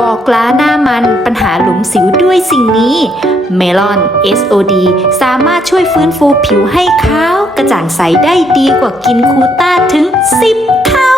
บอกลาหน้ามันปัญหาหลุมสิวด้วยสิ่งนี้ เมลอน SOD สามารถช่วยฟื้นฟูผิวให้ขาวกระจ่างใสได้ดีกว่ากินคูต้าถึง 10 เท่า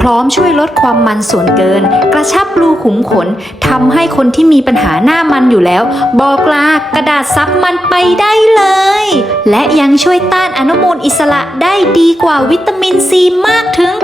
พร้อมช่วยลดความมันส่วนเกิน กระชับรูขุมขนทำให้คนที่มีปัญหาหน้ามันอยู่แล้ว บอกลากระดาษซับมันไปได้เลย และยังช่วยต้านอนุมูลอิสระได้ดีกว่าวิตามินซีมากถึง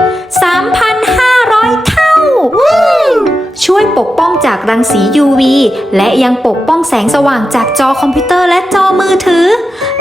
3,500 จากรังสี UV และยังปกป้องแสงสว่างจากจอคอมพิวเตอร์และจอมือถือ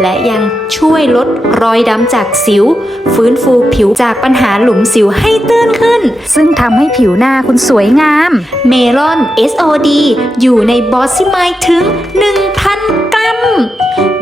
และยังช่วยลดรอยดำจากสิว ฟื้นฟูผิวจากปัญหาหลุมสิวให้ตื้นขึ้น ซึ่งทำให้ผิวหน้าคุณสวยงาม เมลอน SOD อยู่ในบอสซิไมถึง 1,000 กรัม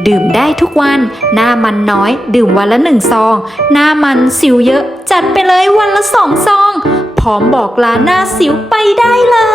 ดื่มได้ทุกวัน หน้ามันน้อย ดื่มวันละหนึ่งซอง หน้ามันสิวเยอะ จัดไปเลยวันละสองซอง พร้อมบอกลาหน้าสิวไปได้เลย